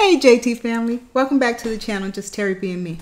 Hey JT family, welcome back to the channel, just Terry being me.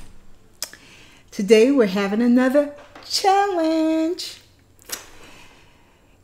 Today we're having another challenge.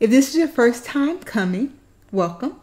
If this is your first time coming, welcome.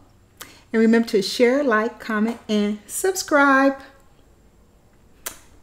And remember to share, like, comment, and subscribe.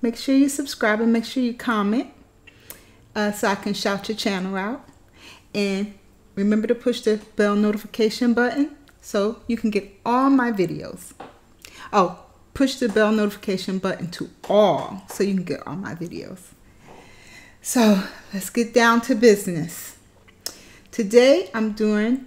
Make sure you subscribe and make sure you comment uh, so I can shout your channel out. And remember to push the bell notification button so you can get all my videos. Oh, push the bell notification button to all so you can get all my videos. So let's get down to business. Today I'm doing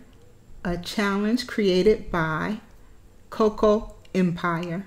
a challenge created by Coco Empire.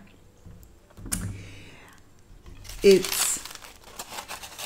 It's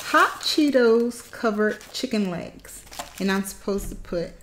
hot Cheetos covered chicken legs. And I'm supposed to put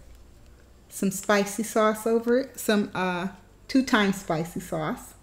some spicy sauce over it, some uh, two times spicy sauce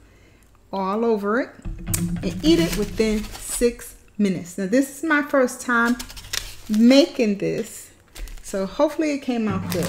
all over it and eat it within six minutes. Now this is my first time making this, so hopefully it came out good.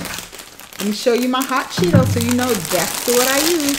Let me show you my hot Cheetos so you know that's what I use.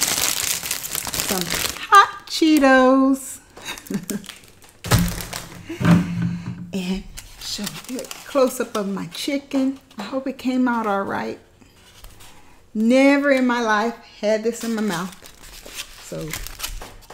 Some hot Cheetos. and show you a close up of my chicken. I hope it came out all right. Never in my life had this in my mouth. So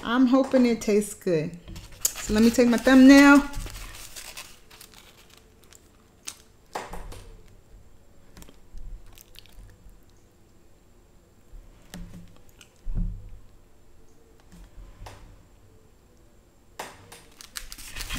I'm hoping it tastes good. So let me take my thumbnail.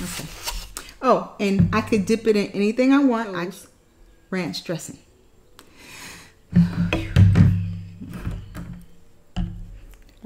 Okay. Oh, and I could dip it in anything I want. I ranch dressing.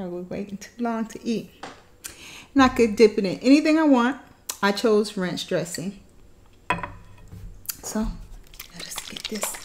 I was waiting too long to eat. And I could dip it in anything I want. I chose ranch dressing. So, let us get this.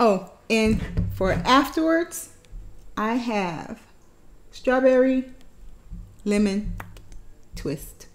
Oh, and for afterwards, I have strawberry lemon twist.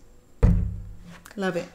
Love it.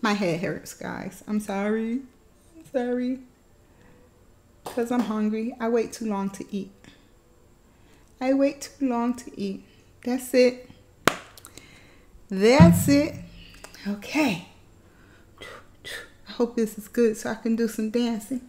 My head hurts, guys. I'm sorry. I'm sorry because I'm hungry. I wait too long to eat. I wait too long to eat. That's it. That's it. Okay. I hope this is good so I can do some dancing.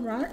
Right.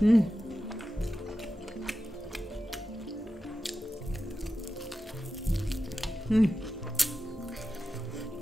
Mmm. Mmm.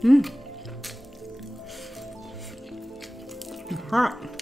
Mmm. Hot.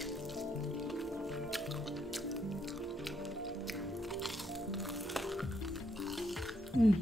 Mm.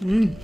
Mm.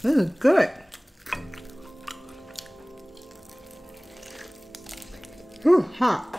This is good. Ooh, hot.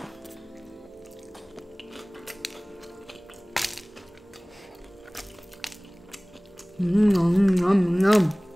Mmm, nom, nom, nom.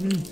Mm.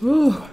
Whew.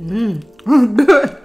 Mmm, good.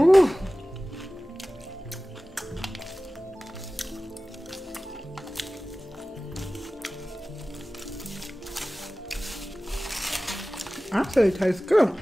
Ooh. Actually, tastes good.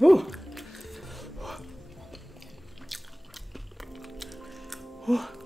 Ooh. Ooh.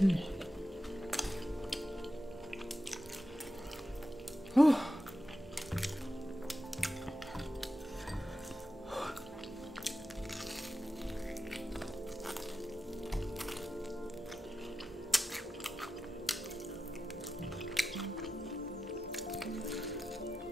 Mm. Oh.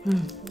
Mm.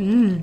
Mmm.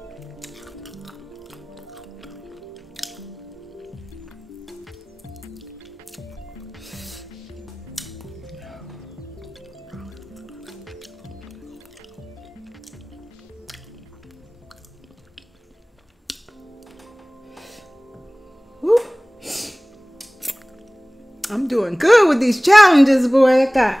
I'm doing good with these challenges, boy. I got,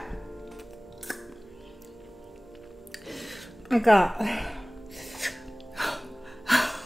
I got,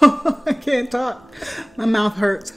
I can't talk. My mouth hurts.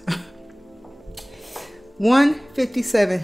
157.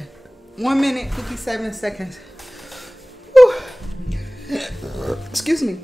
One minute, 57 seconds. Whew. Excuse me.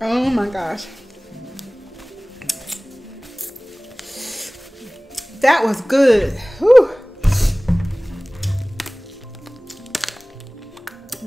Oh my gosh. That was good. Whew.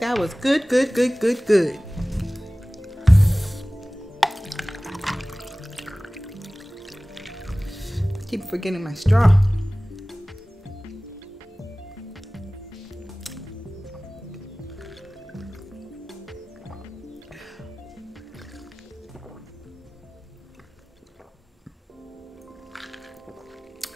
That was good, good, good, good, good. Forgetting my straw.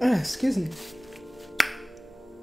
Uh, excuse me.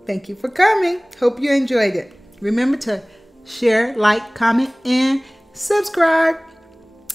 Thank you for coming. Hope you enjoyed it. Remember to share, like, comment, and subscribe.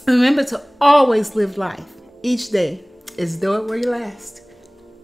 Remember to always live life each day as though it were your last.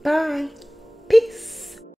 Bye. Peace.